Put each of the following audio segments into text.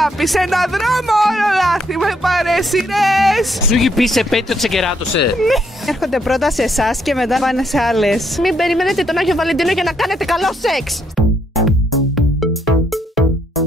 αγάπη. Σε έναν δρόμο όλο λάθη με παρέσυρες. Σου έχει πει σε πέτειο ότι σε κεράτωσε. Έρχονται πρώτα σε εσάς και μετά πάνε σε άλλες. Μην περιμένετε τον Άγιο Βαλεντίνο για να κάνετε καλό σεξ.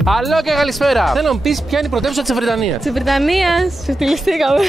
Άλλο και καλησπέρα. Θέλω να μου πεις ποια είναι η πρωτεύουσα της Βρετανίας. Της Βρετανίας. Συστηλιστήκαμε.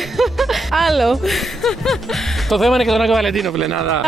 Άλλο. Το θέμα είναι και τον Άγιο Βαλεντίνο, Πλενάδα.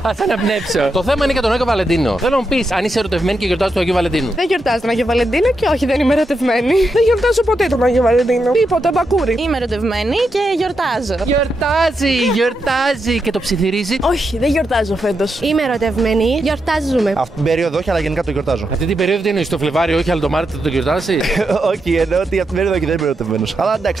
Α αναπνεύσω. Το θέμα είναι και τον Άγιο Βαλεντίνο. Θέλω να μου πεις αν είσαι ερωτευμένη και γιορτάζεις τον Άγιο Βαλεντίνο. Δεν γιορτάζω τον Άγιο Βαλεντίνο και όχι, δεν είμαι ερωτευμένη. Δεν γιορτάζω ποτέ τον Άγιο Βαλεντίνο. Τίποτα, μπακούρι. Είμαι ερωτευμένη και γιορτάζω. Γιορτάζει, γιορτάζει και το ψιθυρίζει. Όχι, δεν γιορτάζω φέτος. Είμαι ερωτευμένη, γιορτάζουμε. Αυτή την περίοδο όχι, αλλά γενικά το γιορτάζω. Αυτή την περίοδο τι εννοείς, το Φλεβάριο, όχι, αλλά το Μάρτιο το γιορτάζει. όχι, εννοώ ότι αυτή την περίοδο και δεν είμαι ερωτευμένος. Αλλά εντάξει,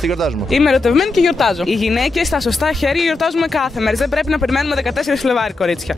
το γιορτάζουμε. Είμαι ερωτευμένη και γιορτάζω. Οι γυναίκες στα σωστά χέρια γιορτάζουμε κάθε μέρα. Δεν πρέπει να περιμένουμε 14 Φλεβάρι, κορίτσια.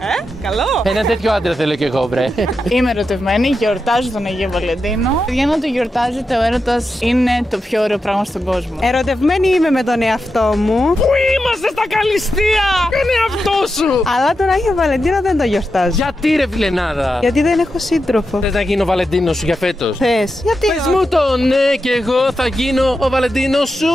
Ε, καλό. Ένα τέτοιο άντρα θέλω κι εγώ, μπρε. Είμαι ερωτευμένη, γιορτάζω τον Αγίο Βαλεντίνο. Για να το γιορτάζετε, ο έρωτας είναι το πιο ωραίο πράγμα στον κόσμο. Ερωτευμένη είμαι με τον εαυτό μου. Πού είμαστε στα καλυστία! Κάνε αυτό σου! Αλλά τον Άγιο Βαλεντίνο δεν το γιορτάζω. Γιατί ρε φιλενάδα! Γιατί δεν έχω σύντροφο. Θες να γίνω ο Βαλεντίνος σου για φέτος. Θες. Γιατί. Πες μου το ναι και εγώ θα γίνω ο Βαλεντίνος σου.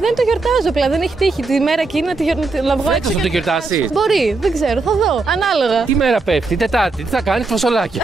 Δεν το γιορτάζω πλέον, δεν έχει τύχει τη μέρα εκείνη να τη γιορτάζω. Να βγω Φέτος έξω θα και το να γιορτάσεις; Μπορεί, δεν ξέρω, θα δω. Ανάλογα. Τι μέρα πέφτει, Τετάρτη, τι θα κάνει, φασολάκια.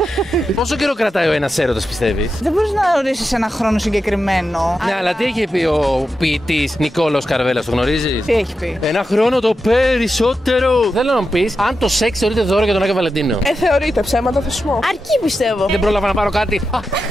Πόσο καιρό κρατάει ο ένας έρωτας, πιστεύεις; Δεν μπορείς να ορίσει ένα χρόνο συγκεκριμένο. Ναι, αλλά τι έχει πει ο ποιητής Νικόλαο Καρβέλας, το γνωρίζεις; Τι έχει πει; Ένα χρόνο το περισσότερο. Θέλω να μου πεις αν το σεξ θεωρείται δώρο για τον Άγιο Βαλεντίνο; Ε, θεωρείται ψέματα θεσμό. Αρκεί πιστεύω. Δεν πρόλαβα να πάρω κάτι.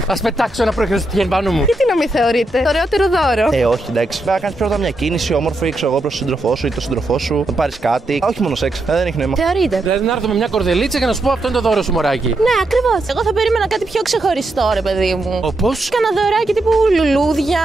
Α πετάξω ένα προχριστιαν πάνω μου. Γιατί να μην θεωρείτε; Το ωραιότερο δώρο. Ε, όχι, εντάξει. Πρέπει να κάνεις πρώτα μια κίνηση όμορφη, ξέρω εγώ, προς τον σύντροφό σου ή τον σύντροφό σου. Να πάρεις κάτι. Όχι μόνο σεξ, ε, δεν έχει νόημα. Θεωρείτε. Δηλαδή να έρθω με μια κορδελίτσα και να σου πω αυτό είναι το δώρο σου, μωράκι. Ναι, ακριβώς. Εγώ θα περίμενα κάτι πιο ξεχωριστό, ρε παιδί μου. Όπως; Κάνα δωράκι τύπου λουλούδια.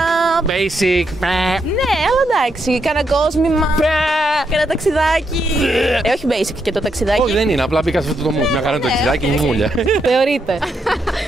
Basic. Ναι, αλλά εντάξει. Κάνα κόσμημα. Κάνα ταξιδάκι. ε, όχι basic και το ταξιδάκι. Όχι, δεν είναι. Απλά μπήκα σε αυτό το mood. Να κάνω το ταξιδάκι μου μούλια. Θεωρείται.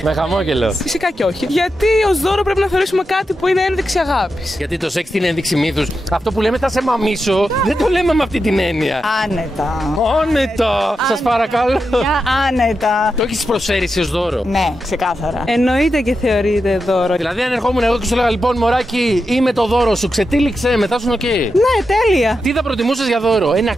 Με χαμόγελο. Φυσικά και όχι. Γιατί ως δώρο πρέπει να θεωρήσουμε κάτι που είναι ένδειξη αγάπης; Γιατί το σεξ είναι ένδειξη μύθους. Αυτό που λέμε θα σε μαμίσω, δεν το λέμε με αυτή την έννοια. Άνετα. Άνετα! Σας παρακαλώ. Για άνετα. Το έχεις προσφέρει ως δώρο. Ναι, ξεκάθαρα. Εννοείται και θεωρείται δώρο. Δηλαδή, αν ερχόμουν εγώ και σου έλεγα λοιπόν, Μωράκι, είμαι το δώρο σου, ξετύλιξε, μετά σου οκ. Ναι, τέλεια. Τι θα προτιμούσες για δώρο, ένα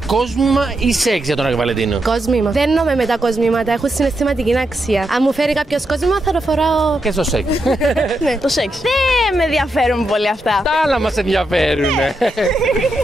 κόσμημα ή σεξ για τον Άγιο Βαλεντίνο; Κόσμημα. Δεν εννοώ με τα κοσμήματα, έχουν συναισθηματική αξία. Αν μου φέρει κάποιος κόσμημα, θα το φοράω. Και στο σεξ. ναι, το σεξ. Δεν με ενδιαφέρουν πολύ αυτά. Τα άλλα μας ενδιαφέρουν.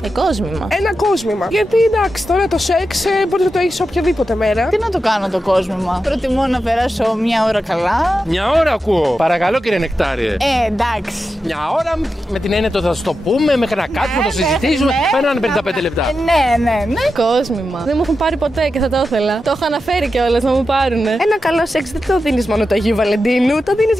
Ε, κόσμημα. Ένα κόσμημα. Γιατί εντάξει, τώρα το σεξ ε, μπορείς να το έχεις οποιαδήποτε μέρα. Τι να το κάνω το κόσμημα. Προτιμώ να περάσω μια ώρα καλά. Μια ώρα ακούω. Παρακαλώ, κύριε Νεκτάριε. Ε, εντάξει. Μια ώρα με την έννοια το θα σου το πούμε, μέχρι να κάτσουμε, να το ναι, συζητήσουμε. ναι. Πέραν 55 λεπτά. Ε, Ναι, ναι, ναι. Κόσμημα. Δεν μου έχουν πάρει ποτέ και θα το ήθελα. Το έχω αναφέρει κιόλας να μου πάρουνε. Ένα καλό σεξ δεν το δίνεις μόνο το Αγίου Βαλεντίνου, το δίνεις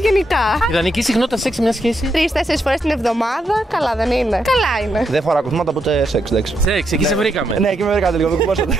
γενικά. Ιδανική συχνότητα σεξ σε μια σχέση; Τρει-τέσσερι φορές την εβδομάδα, καλά δεν είναι. Καλά είναι. Δεν φορά κοσμάτα οπότε σεξ, εντάξει. Σεξ, εκεί σε βρήκαμε. Ναι, και με βρήκατε λίγο, με κουμπώσατε.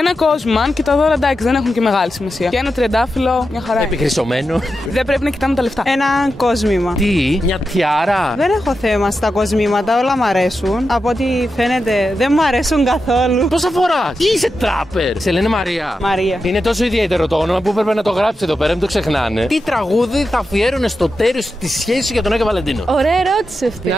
Ένα κόσμημα, αν και τα δώρα εντάξει δεν έχουν και μεγάλη σημασία. Και ένα τριαντάφυλλο, μια χαρά. είναι. Επιχρυσωμένο. Δεν πρέπει να κοιτάμε τα λεφτά. Ένα κόσμημα. Τι, μια τιάρα. Δεν έχω θέμα στα κοσμήματα, όλα μου αρέσουν. Από ό,τι φαίνεται δεν μου αρέσουν καθόλου. Πόσα φορά; Τι είσαι τράπερ; Σε λένε Μαρία. Μαρία. Είναι τόσο ιδιαίτερο το όνομα που έπρεπε να το γράψει εδώ πέρα, μην το ξεχνάνε. Τι τραγούδι θα αφιέρωνε στο τέλο τη σχέση σου για τον Άγιο Βαλεντίνο; Ωραία ερώτηση αυτή. Να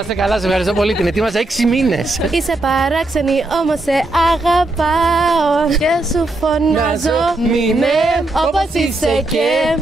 είστε καλά, σε ευχαριστώ πολύ. Την ετοίμαζα 6 μήνες. Είσαι παράξενη, όμως σε αγαπάω. Και σου φωνάζω, μείνε όπω είσαι και.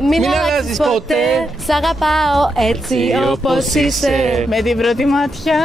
Μην, Μην αλλάζεις αλλάζεις ποτέ. ποτέ. Σ' αγαπάω έτσι όπως είσαι. Με την πρώτη ματιά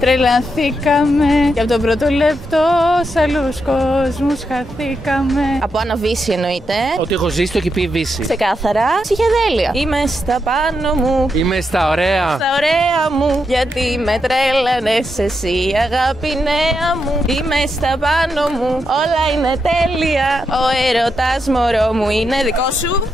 τρελαθήκαμε Και από το πρώτο λεπτό σε άλλους κόσμους χαθήκαμε Από αναβίση εννοείται. Ότι έχω ζήσει το έχει πει Βύση. Ξεκάθαρα. Ψυχεδέλεια. Είμαι στα πάνω μου. Είμαι στα ωραία. Στα ωραία μου, γιατί με τρέλανες εσύ αγάπη νέα μου Είμαι στα πάνω μου, όλα είναι τέλεια Ο έρωτας μωρό μου είναι δικό σου;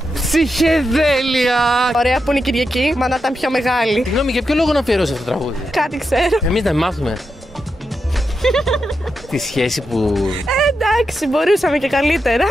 Ψυχεδέλεια! Ωραία που είναι η Κυριακή, μα να ήταν πιο μεγάλη Συγγνώμη, για ποιο λόγο να αφιερώσει αυτό το τραγούδι; Κάτι ξέρω Εμείς να μάθουμε. Τη σχέση που. Ε, Εντάξει, μπορούσαμε και καλύτερα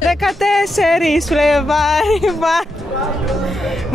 14 Φλεβάρι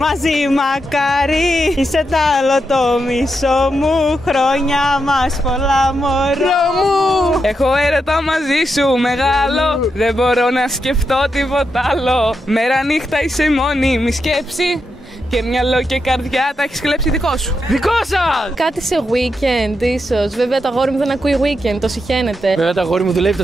Μαζί μακάρι, είσαι τ' άλλο το μισό μου. Χρόνια μας πολλά μωρό μου. Έχω έρωτα μαζί σου μεγάλο. Δεν μπορώ να σκεφτώ τίποτα άλλο. Μέρα νύχτα είσαι μόνη, σκέψη. Και μυαλό και καρδιά τα έχεις κλέψει δικό σου. Δικό σας! Κάτι σε weekend, ίσως. Βέβαια, το αγόρι μου δεν ακούει weekend, το συχαίνεται. Βέβαια, το αγόρι μου δουλεύει το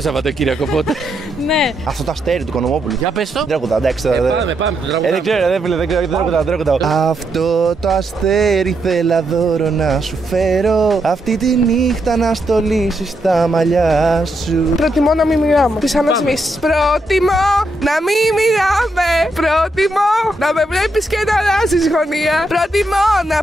Σαββατοκύριακο, οπότε. ναι. Αυτό το αστέρι του Κονομόπουλου. Για πες το. Δεν τραγουδά, εντάξει. Ε, δεν- πάμε, πάμε. το Ε, δεν τραγουδάμε. ξέρω, δεν φίλε, δεν ξέρω, δεν τραγουδάω, δεν τραγουδάω. Αυτό το αστέρι θέλα δώρο να σου φέρω. Αυτή τη νύχτα να στολίσεις τα μαλλιά σου. Προτιμώ να μην μιλάμε. Τις ανασμίσεις. Προτιμώ να μην μιλάμε. Προτιμώ να με βλέπεις και να αλλάζεις γωνία. Προτιμώ να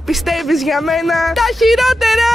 πιστεύεις για μένα τα χειρότερα.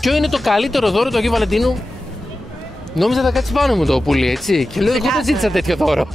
Ποιο είναι το καλύτερο δώρο του Αγίου Βαλεντίνου; Νόμιζα θα κάτσεις πάνω μου το πουλί, έτσι. Και λέω, εγώ δεν ζήτησα τέτοιο δώρο.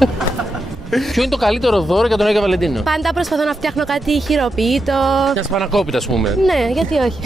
Ποιο είναι το καλύτερο δώρο για τον Άγιο Βαλεντίνο; Πάντα προσπαθώ να φτιάχνω κάτι χειροποίητο. Μια σπανακόπιτα, ας πούμε. Ναι, γιατί όχι.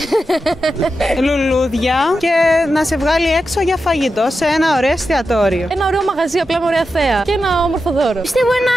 Λουλούδια και να σε βγάλει έξω για φαγητό σε ένα ωραίο εστιατόριο. Ένα ωραίο μαγαζί, απλά με ωραία θέα. Και ένα όμορφο δώρο. Πιστεύω ένα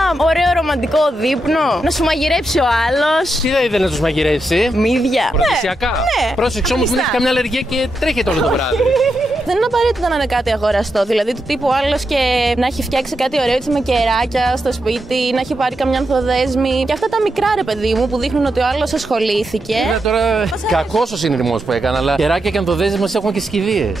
ωραίο ρομαντικό δείπνο. Να σου μαγειρέψει ο άλλος. Τι θα ήθελε να τους μαγειρεύσει. Μύδια. Προτεσιακά. ναι. Πρόσεξε όμως, μην Μισθά. έχει καμιά αλλεργία και τρέχετε όλο το βράδυ. Δεν είναι απαραίτητο να είναι κάτι αγοραστό. Δηλαδή του τύπου άλλος και να έχει φτιάξει κάτι ωραίο έτσι με κεράκια στο σπίτι, να έχει πάρει καμιά ανθοδέσμη. Και αυτά τα μικρά ρε παιδί μου που δείχνουν ότι ο άλλος ασχολήθηκε. Βέβαια τώρα κακός ο συνειρμός που έκανα, αλλά κεράκια και ανθοδέζε μα έχουν και σκηδίες.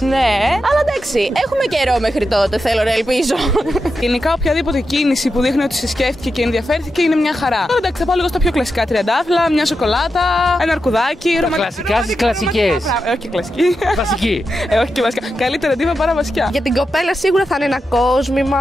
Ναι, αλλά εντάξει, έχουμε καιρό μέχρι τότε, θέλω να ελπίζω. Γενικά, οποιαδήποτε κίνηση που δείχνει ότι σε σκέφτηκε και ενδιαφέρθηκε είναι μια χαρά. Τώρα εντάξει, θα πάω λίγο στα πιο κλασικά τριαντάφυλλα, μια σοκολάτα, ένα αρκουδάκι. ρομαντικά- κλασικά στις ρομαντικά κλασικές. πράγματα. Ε, όχι κλασική. Βασική. ε, όχι και βασικά. Καλύτερα τύπα παρά βασικά. Για την κοπέλα σίγουρα θα είναι ένα κόσμημα.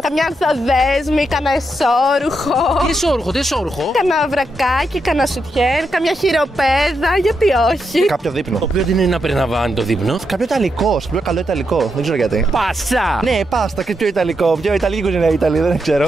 Καμιά ανθαδέσμη, κανένα εσόρουχο. Τι εσόρουχο, τι εσόρουχο; Κανένα βρακάκι, κανένα σουτιέν, καμιά χειροπέδα, γιατί όχι; Κάποιο δείπνο. Το οποίο δεν είναι να περναβάνει το δείπνο. Κάποιο ιταλικό, πιο καλό ιταλικό. Δεν ξέρω γιατί. Πασά! Ναι, πάστα και πιο ιταλικό. Πιο ιταλική κουζίνα η Ιταλία, δεν ξέρω.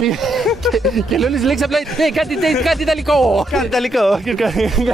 και λέω τις λέξεις απλά. Ναι, κάτι, τε- κάτι ιταλικό. Κάτι ιταλικό,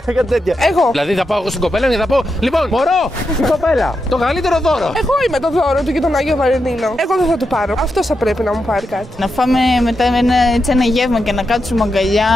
κάτι τέτοιο. Εγώ. Δηλαδή θα πάω εγώ στην κοπέλα και θα πω Λοιπόν, μωρό, η κοπέλα, το καλύτερο δώρο. Εγώ είμαι το δώρο του για τον Άγιο Βαλεντίνο. Εγώ δεν θα του πάρω. Αυτός θα πρέπει να μου πάρει κάτι. Να φάμε μετά ένα, έτσι ένα γεύμα και να κάτσουμε αγκαλιά,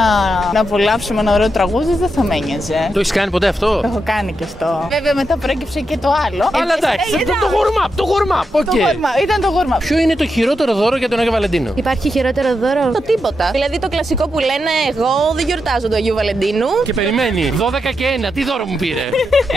να απολαύσουμε ένα ωραίο τραγούδι, δεν θα με ένοιαζε. Το έχεις κάνει ποτέ αυτό; Το έχω κάνει και αυτό. Βέβαια μετά προέκυψε και το άλλο. Αλλά Ε, εντάξει, ε, το, ήταν- το γουρμάπ, το γουρμάπ. Το οκ. γόρμα, ήταν το γόρμα. Ποιο είναι το χειρότερο δώρο για τον Άγιο Βαλεντίνο; Υπάρχει χειρότερο δώρο; Το τίποτα. Δηλαδή το κλασικό που λένε Εγώ δεν γιορτάζω του Αγίου Βαλεντίνου. Και περιμένει. 12 και 1, τι δώρο μου πήρε;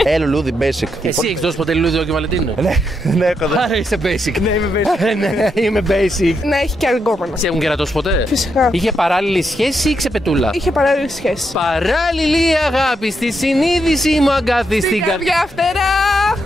Ε, λουλούδι, basic. Εσύ έχεις δώσει ποτέ λουλούδι Άγιο Βαλεντίνο; Ναι, ναι, έχω δει. Άρα είσαι basic. Ναι, είμαι basic. ναι, είμαι basic. Να έχει και αργόμενο. Σε έχουν κερατώσει ποτέ; Φυσικά. Είχε παράλληλη σχέση ή ξεπετούλα; Είχε παράλληλη σχέση. Παράλληλη αγάπη στη συνείδηση μου αγκάθι στην καρδιά. Καρδιά φτερά,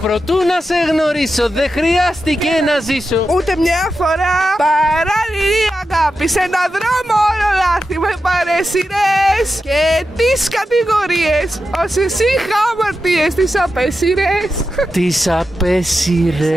Προτού να σε γνωρίσω, δεν χρειάστηκε να ζήσω. ούτε μια φορά. Παράλληλη αγάπη σε ένα δρόμο όλο λάθη με παρέσιρες και τις κατηγορίες. Όσες είχα αμαρτίες τις απέσιρες. Τις απέσυρες.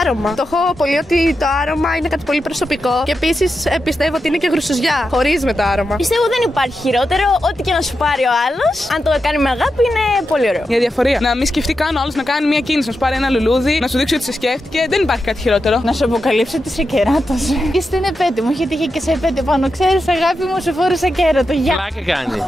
Άρωμα. Το έχω πολύ ότι το άρωμα είναι κάτι πολύ προσωπικό. Και επίσης πιστεύω ότι είναι και γρουσουζιά. Χωρίς με το άρωμα. Πιστεύω δεν υπάρχει χειρότερο. Ό,τι και να σου πάρει ο άλλος, αν το κάνει με αγάπη, είναι πολύ ωραίο. Για διαφορία. Να μην σκεφτεί καν ο άλλος να κάνει μια κίνηση, να σου πάρει ένα λουλούδι, να σου δείξει ότι σε σκέφτηκε. Δεν υπάρχει κάτι χειρότερο. Να σου αποκαλύψω ότι σε κεράτωσε. Και στην επέτειο μου είχε τύχει και σε επέτειο πάνω. Ξέρεις, αγάπη μου, σε φόρεσα κέρατο. Γεια! Πλάκα κάνει.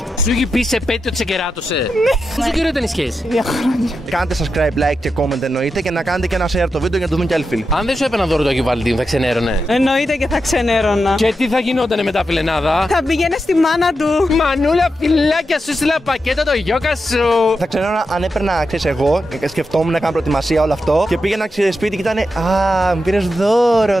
Σου είχε πει σε πέτειο ότι σε κεράτωσε. Πόσο καιρό ήταν η σχέση; Δύο χρόνια. Κάντε subscribe, like και comment εννοείται και να κάνετε και ένα share το βίντεο για να το δουν και άλλοι φίλοι. Αν δεν σου έπαιρνα δώρο το Αγίου Βαλεντίνου, θα ξενέρωνε. Εννοείται και θα ξενέρωνα. Και τι θα γινότανε μετά, φιλενάδα; Θα πήγαινε στη μάνα του. Μανούλα, φυλάκια σου στείλα πακέτα το γιόκα σου. Θα ξέρω αν έπαιρνα, ξέρεις εγώ, και σκεφτόμουν να κάνω προετοιμασία όλο αυτό και πήγαινα ξέρεις, σπίτι και ήταν Α, μου πήρες δώρο,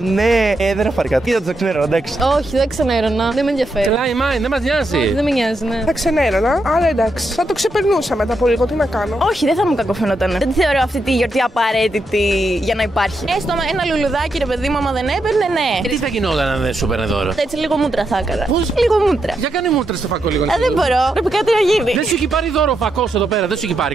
ναι. Ε, δεν έχω πάρει κάτι. Κοίτα το ξέρω, εντάξει. Όχι, δεν ξενέρωνα. Δεν με ενδιαφέρει. Κλάι μάιν, δεν μας νοιάζει. Δεν με νοιάζει, ναι. Θα ξενέρωνα, αλλά εντάξει. Θα το ξεπερνούσα μετά από λίγο. Τι να κάνω. Όχι, δεν θα μου κακοφαινόταν. Δεν τη θεωρώ αυτή τη γιορτή απαραίτητη για να υπάρχει. Έστω με ένα λουλουδάκι, ρε παιδί μου, άμα δεν έπαιρνε, ναι. Ε, Τι θα γινόταν αν δεν σου έπαιρνε δώρο; Έτσι λίγο μούτρα θα έκανα. Λίγο μούτρα. Για κάνει μούτρα στο φακό λίγο. Ε, δεν μπορώ. Πρέπει κάτι να γίνει. Δεν σου έχει πάρει δώρο ο φακός εδώ πέρα, δεν σου έχει πάρει.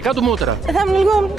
Κάτω μούτρα. Ε, Θα ήμουν λίγο.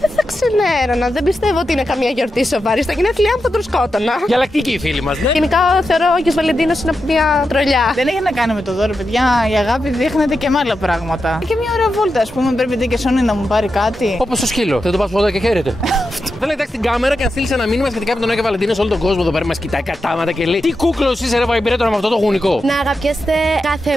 Δεν θα ξενέρωνα. Δεν πιστεύω ότι είναι καμία γιορτή σοβαρή. Στα γενέθλιά μου θα τον σκότωνα. Διαλλακτική η φίλη μας, ναι. Γενικά θεωρώ ο Άγιος Βαλεντίνος είναι μια τρολιά. Δεν έχει να κάνει με το δώρο, παιδιά. Η αγάπη δείχνεται και με άλλα πράγματα. Και μια ωραία βόλτα, ας πούμε, πρέπει και Σόνι να μου πάρει κάτι. Όπως το σκύλο. Δεν το πας ποτέ και χαίρεται. Αυτό. Θέλω να κοιτάξει την κάμερα και να στείλεις ένα μήνυμα σχετικά με τον Άγιο Βαλεντίνο σε όλο τον κόσμο εδώ πέρα μας κοιτάει κατάματα και λέει Τι κούκλος είσαι, ρε Vibrator με αυτό το γουνικό; Να αγαπιέστε κάθε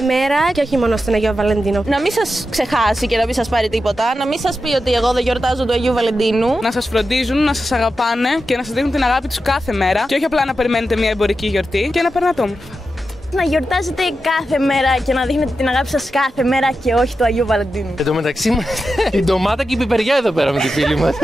μέρα και όχι μόνο στον Αγίο Βαλεντίνο. Να μην σας ξεχάσει και να μην σας πάρει τίποτα. Να μην σας πει ότι εγώ δεν γιορτάζω του Αγίου Βαλεντίνου. Να σας φροντίζουν, να σας αγαπάνε και να σας δίνουν την αγάπη τους κάθε μέρα. Και όχι απλά να περιμένετε μια εμπορική γιορτή και να περνάτε όμορφα. Να γιορτάζετε κάθε μέρα και να δείχνετε την αγάπη σας κάθε μέρα και όχι του Αγίου Βαλεντίνου. Εν τω μεταξύ μα, η ντομάτα και η πιπεριά εδώ πέρα με τη φίλη μας.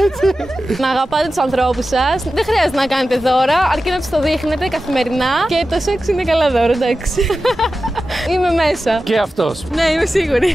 Να αγαπάτε τους ανθρώπους σας. Δεν χρειάζεται να κάνετε δώρα, αρκεί να τους το δείχνετε καθημερινά. Και το σεξ είναι καλά δώρο, εντάξει. Είμαι μέσα. και αυτός. Ναι, είμαι σίγουρη.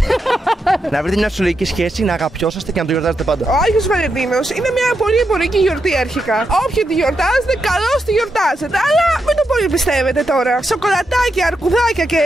Να βρείτε μια συλλογική σχέση, να αγαπιόσαστε και να το γιορτάζετε πάντα. Ο Άγιος Βαλεντίνος είναι μια πολύ εμπορική γιορτή αρχικά. Όποιοι τη γιορτάζετε, καλώς τη γιορτάζετε. Αλλά μην το πολύ πιστεύετε τώρα. Σοκολατάκια, αρκουδάκια και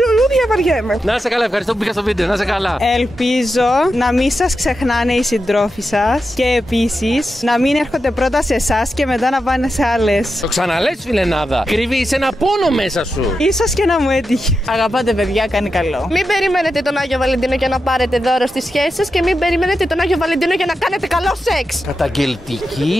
λουλούδια βαριέμαι. Να είσαι καλά, ευχαριστώ που πήγα στο βίντεο. Να είσαι καλά. Ελπίζω να μην σας ξεχνάνε οι συντρόφοι σας και επίσης να μην έρχονται πρώτα σε εσάς και μετά να πάνε σε άλλες. Το ξαναλέ, φιλενάδα. Κρύβει ένα πόνο μέσα σου. Ίσως και να μου έτυχε. Αγαπάτε παιδιά, κάνει καλό. Μην περιμένετε τον Άγιο Βαλεντίνο για να πάρετε δώρο στις σχέσεις σα και μην περιμένετε τον Άγιο Βαλεντίνο για να κάνετε καλό σεξ. Καταγγελτική.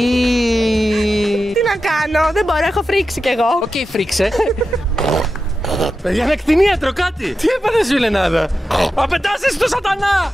Τι να κάνω, δεν μπορώ, έχω φρίξει κι εγώ. Οκ, φρίξε. Παιδιά, είναι κτηνίατρο κάτι. Τι έπαθε, φιλενάδα. Απετάσσεις στο σατανά.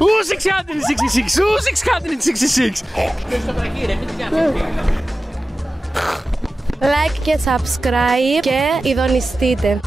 666, ου 666. Like και subscribe και ηδονιστείτε.